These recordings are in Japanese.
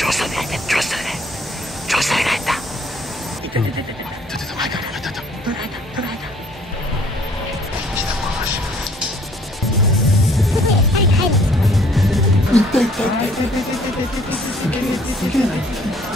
女子で女子で女子がいた。いた。いた。いた。いたいたいたいたいたいたいたい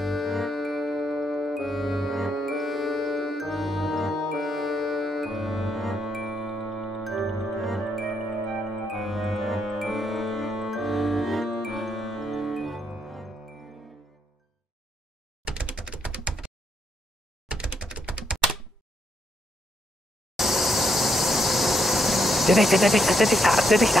出てきた出てきた出てきた出てきた。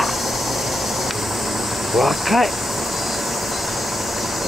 若い。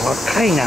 若いな。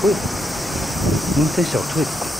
トイレ運転手はトイレか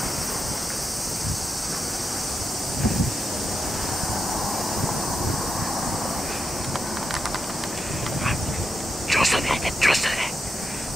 女子で女子で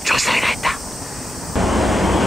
女子がいた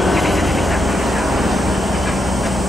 出てきた出てきた出てきた出てきた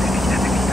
出てきた出てきた出てき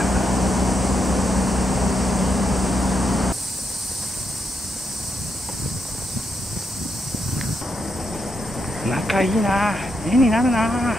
たかいいな。絵になるな。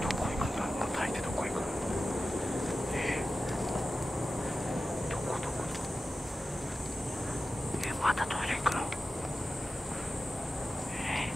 どこ行くんだ？またいてどこ行くえーどこどこ？えまたトイレ行くのえ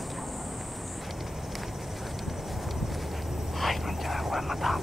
ー入るんじゃないこれまた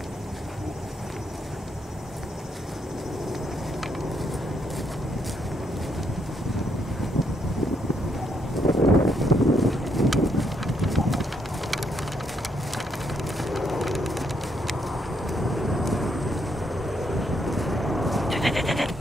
出て出て出て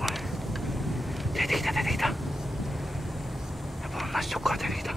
出てきた出てきたやっぱ同じとこから出てきた。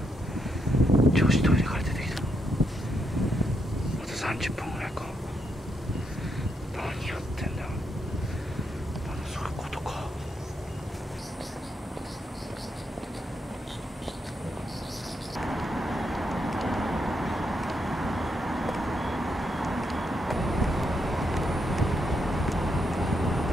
女子トイレから出てきた。また30分ぐらいか。何やってんだ。よまだそういうことか。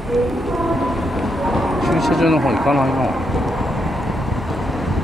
駐車場の方行かないな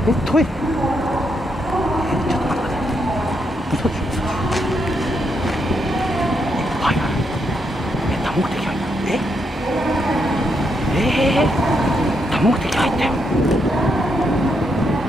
えトイレえちょっと待って嘘でしょ嘘でしょはいはいえ多目的入ったええー、多目的入ったよ。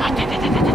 あてててててて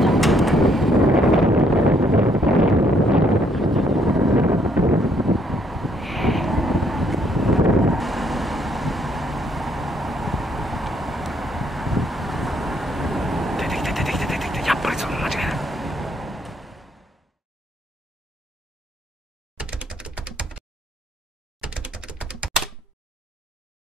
出てきた出てきた出てきたやっぱりその間違いない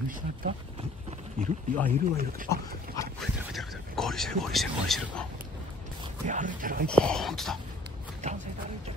入社った？いる？いやいるはいる。ああれ増えてる増えてる増えてる。合流してる合流してる合流してる。いや歩いてる歩いてる。本当だ。男性が歩いてる。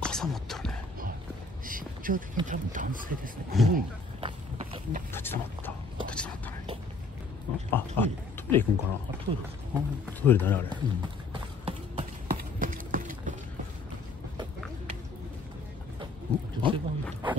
傘持ってるね。身長的に多分男性ですね。うん。立ち止まった。立ち止まったね。ああトイレ行くんかな？あトイレトイレだねあれ。うん。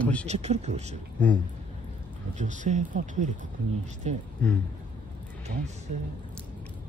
めっちゃキョロキョロしてるうん女性がトイレ確認してうん。男性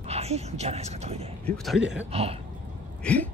入るんじゃないですかトイレ。え二人で？はい。え？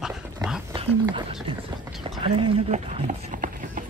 あまた今確かにずっと体がい。なくなっ入るんですよ。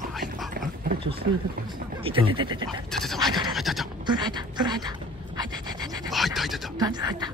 ああああれ女性だとですねいたいたいたいたいたいたいた入った入った入ったたたた入った入った入った入った入った入ったなんで入った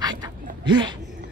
入ったえ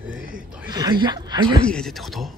えトイレで早っトイレでってこと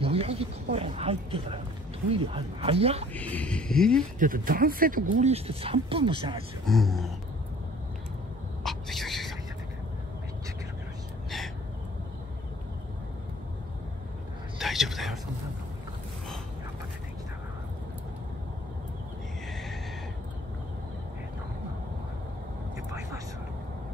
代々木公園入ってからトイレ入る早っ。ええだって男性と合流して3分もしてないですよ。うんあできたできたできためっちゃキョロキョロしてる大丈夫だよそんなの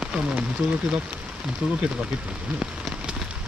ったのは見届けだ見届けただけってことね。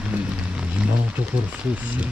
うん今のところそうっすよ、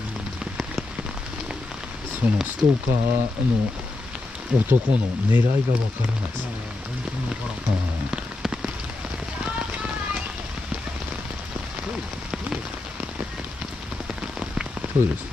そのストーカーの男の狙いがわからないです、本当に分からんうんトイレですね。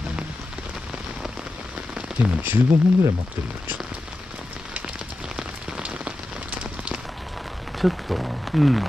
でも15分ぐらい待ってるよちょっとちょっと。うん、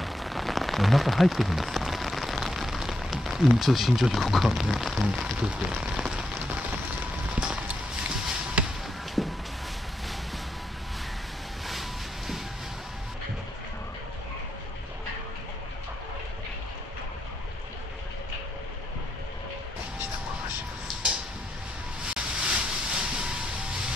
お腹入ってきますね。うん、ちょっと慎重に行こうか、うん、感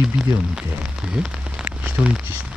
セクシービデオ見て人一致して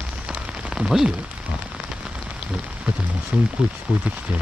マジで？だってもうそういう声聞こえてきてう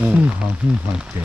ふんはんふんはんって。え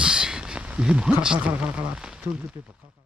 マジで？カラカラカラカラ。トイレペーパーカラカラ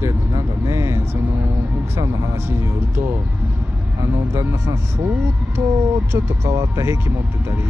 でなんかねその奥さんの話によるとあの旦那さん相当ちょっと変わった兵器持ってたり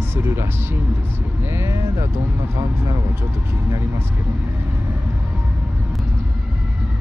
するらしいんですよね。だからどんな感じなのかちょっと気になりますけどね。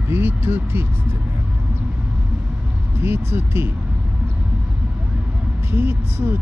B2T っつってね。T2T T2T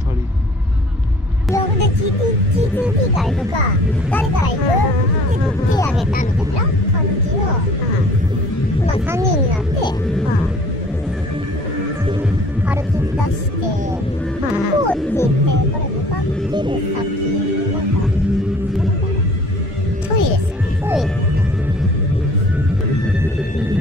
2人。で T2T から行くか誰から行く手挙げたみたいな感じの、まあ、3人になって、行こうってこれ向かってる先なんかトイレですよねトイレ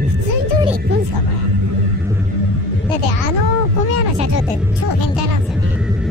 普通にトイレ行くんすかこれだってあの米屋の社長って超変態なんですよね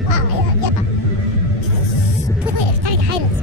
あややっぱトイレ2人で入るんです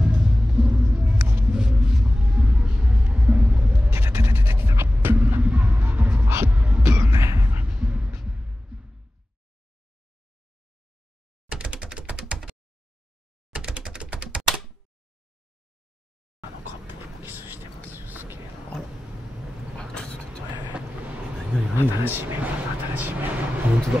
しいメンバーだ新しいメンバー。本当だ。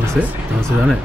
男性？男性だね。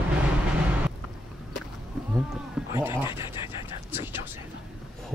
あいたいたいたいたいたいた次女性だ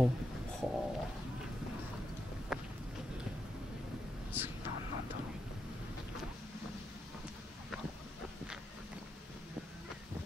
は次何なんだろう。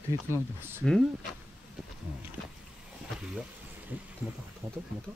手つないでますう。んう。んいやえ止まった止まった止まった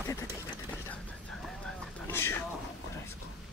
はい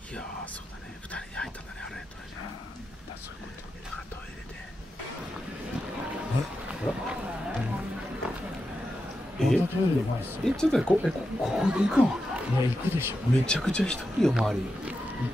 いやーそうだね。二人に入ったんだねあれ。トイレだそういうことだからトイレで。え？またトイレ前ですえちょっとこえこここで行くのいや行くでしょ。めちゃくちゃ人いるよ周り。行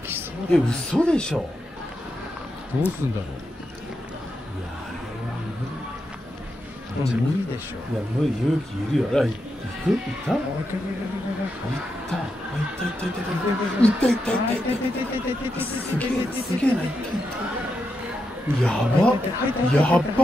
きそうえ嘘でしょ。どうすんだろういや無理でしょ。いや無理勇気いるよ。あ行く行った行った？あ行った行った行った行った行った。行った行った行ったすげえすげえな行った行ったやばやば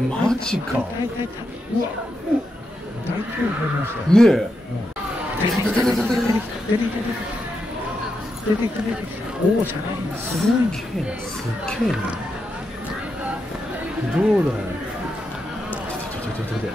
マジかうわ大丈夫入りましたよねえ出てきた出てきたおおじゃないすごいすげえなすげえなどうだよ对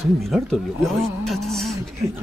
普通に見られてるよ。いやいったってすげえな。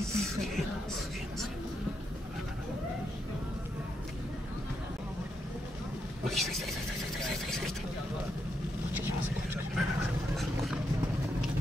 すげえなすげえなすげえなあ来た来た来た来た来た来た来た来たこっち来ますこっち来ま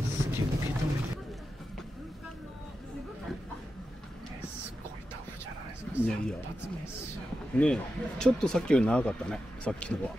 すすげえ受け止めてえすごいタフじゃないですかいやいや一発目っすよねえちょっとさっきより長かったねさっきのは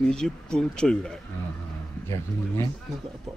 20分ちょいぐらい逆にねなんかやっぱ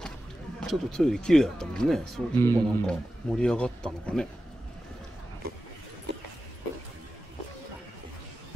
ちょっとトイレ綺麗だったもんね。そこがなんか盛り上がったのかね。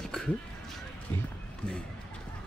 行く？ねえ。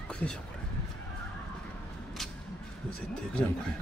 行くでしょこれ。絶対行くじゃんこれ。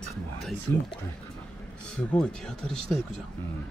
絶対行くよこれ。すごい手当たり次第行くじゃん。うん。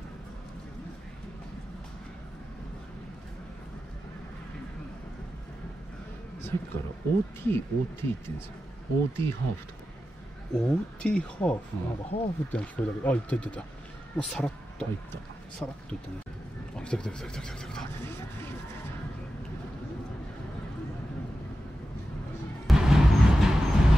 さっきから OT、OT って言うんですよ。OT ハーフとか OT ハーフ、うんなんかハーフってのは聞こえたけどあ行った行った行った。もうさらっと。入った。さらっといったね。あ来た来た来た来た来た来た来た。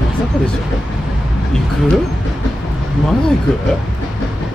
まさかでしょ？行く？まだ行く？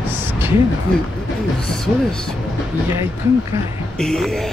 すげえな。ええ嘘でしょ？いや行くんかい。え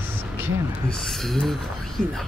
すげえな。えすごいな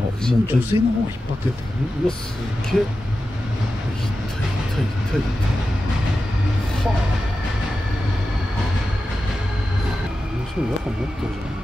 女性の方が引っ張ってたうわすげえ。痛い痛い痛い痛いはあ。面白い中持ってるじゃん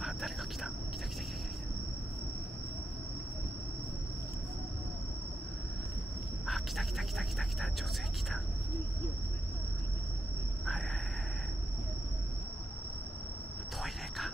あ誰か来た来た来た来た来たあ来た来た来た来た来た女性来たはいはいはいトイレか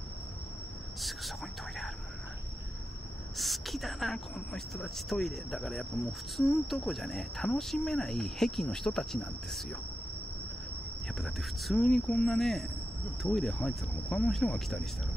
すぐそこにトイレあるもんな好きだなこの人たちトイレだからやっぱもう普通のとこじゃね楽しめない壁の人たちなんですよ。やっぱだって普通にこんなねトイレ入ってたら他の人が来たりしたら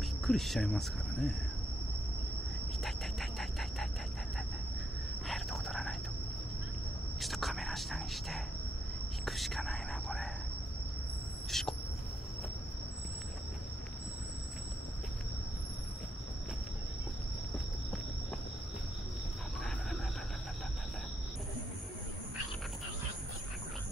びっくりしちゃいますからね。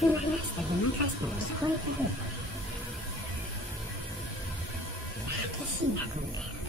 気になりそう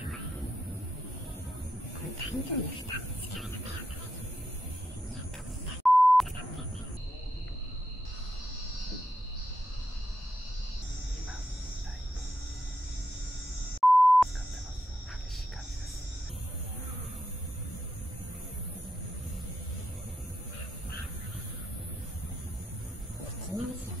Wonderful.